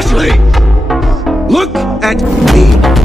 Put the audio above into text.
Ashley! Look at me!